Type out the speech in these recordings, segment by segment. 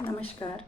नमस्कार.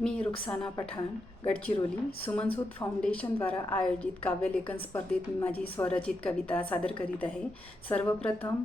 मी रुक्साना पठाण गडचिरोली सुमनसूत फाउंडेशनद्वारा आयोजित काव्यलेखन स्पर्धेत मी माझी स्वरचित कविता सादर करीत आहे. सर्वप्रथम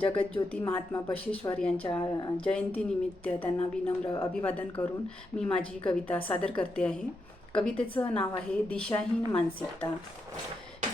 जगज्योती महात्मा बशेश्वर यांच्या जयंतीनिमित्त त्यांना विनम्र अभिवादन करून मी माझी कविता सादर करते आहे. कवितेचं नाव आहे दिशाहीन मानसिकता.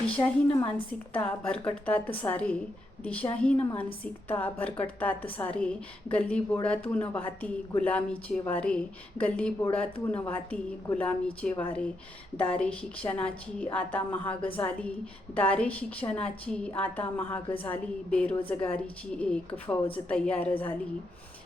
दिशाहीन मानसिकता भरकटतात सारे दिशाहीन मानसिकता भरकटतात सारे. गल्ली बोडातून वाहती गुलामीचे वारे. गल्ली बोडातून वाहती गुलामीचे वारे. दारे शिक्षणाची आता महाग झाली. दारे शिक्षणाची आता महाग झाली. बेरोजगारीची एक फौज तयार झाली.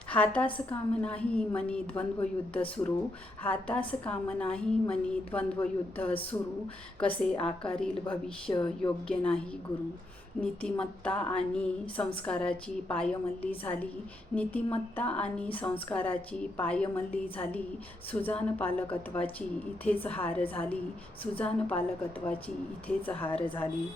हातास काम नाही मनी द्वंद्वयुद्ध सुरू. हातास काम नाही मनी द्वंद्वयुद्ध सुरू. कसे आकारील भविष्य योग्य नाही गुरु? नीतिमत्ता आणि संस्काराची पायमल्ली झाली. नीतिमत्ता आणि संस्काराची पायमल्ली झाली. सुजान पालकत्वाची इथेच हार झाली. सुजान पालकत्वाची इथेच हार झाली.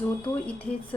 जो तो इथेच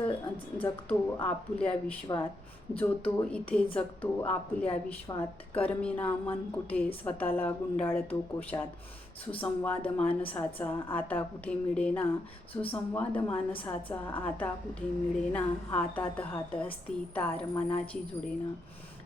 जगतो आपुल्या विश्वात जो तो इथे जगतो आपुल्या विश्वात कर्मेना मन कुठे स्वतःला गुंडाळतो कोशात. सुसंवाद मानसाचा आता कुठे मिळेना? सुसंवाद मानसाचा आता कुठे मिळेना? हातात हात असती तार मनाची जुडेना.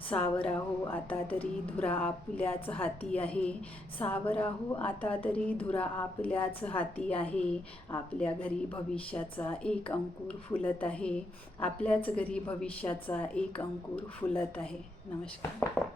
सावरा हो आता तरी धुरा आपल्याच हाती आहे. सावरा हो आता तरी धुरा आपल्याच हाती आहे. आपल्या घरी भविष्याचा एक अंकुर फुलत आहे. आपल्याच घरी भविष्याचा एक अंकुर फुलत आहे. नमस्कार.